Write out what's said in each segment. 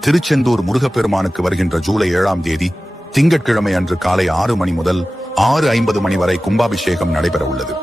திருச்செந்தூர் முருகப்பெருமானுக்கு வருகின்ற ஜூலை ஏழாம் தேதி திங்கட்கிழமை அன்று காலை ஆறு மணி முதல் ஆறு ஐம்பது மணி வரை கும்பாபிஷேகம் நடைபெற உள்ளது.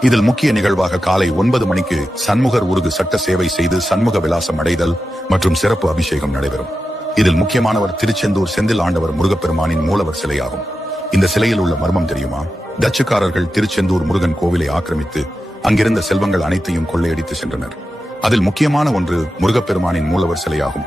இதில் முக்கிய நிகழ்வாக காலை ஒன்பது மணிக்கு சண்முகர் உருகு சட்ட சேவை செய்து சண்முக விலாசம் அடைதல் மற்றும் சிறப்பு அபிஷேகம் நடைபெறும். இதில் முக்கியமானவர் திருச்செந்தூர் செந்தில் ஆண்டவர் முருகப்பெருமானின் மூலவர் சிலையாகும். இந்த சிலையில் உள்ள மர்மம் தெரியுமா? டச்சுக்காரர்கள் திருச்செந்தூர் முருகன் கோவிலை ஆக்கிரமித்து அங்கிருந்த செல்வங்கள் அனைத்தையும் கொள்ளையடித்து சென்றனர். அதில் முக்கியமான ஒன்று முருகப்பெருமானின் மூலவர் சிலையாகும்.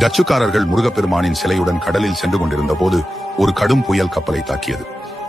டச்சுக்காரர்கள் முருகப்பெருமானின் சிலையுடன் கடலில் சென்று கொண்டிருந்த போது ஒரு கடும் புயல் கப்பலை தாக்கியது.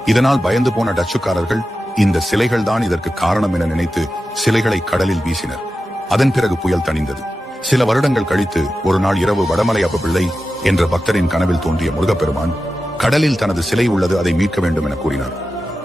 இதனால் பயந்து போன டச்சுக்காரர்கள் இந்த சிலைகள் தான் இதற்கு காரணம் என நினைத்து சிலைகளை கடலில் வீசினர். அதன் பிறகு புயல் தணிந்தது. சில வருடங்கள் கழித்து ஒரு நாள் இரவு வடமலை பிள்ளை என்ற பக்தரின் கனவில் தோன்றிய முருகப்பெருமான் கடலில் தனது சிலை உள்ளது அதை மீட்க வேண்டும் என கூறினார்.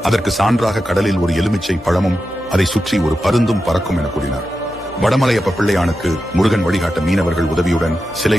அதற்கு சான்றாக கடலில் ஒரு எலுமிச்சை பழமும் அதை சுற்றி ஒரு பருந்தும் பறக்கும் என கூறினார். வடமலையப்ப பிள்ளையானுக்கு முருகன் வழிகாட்ட மீனவர்கள் உதவியுடன் சிலை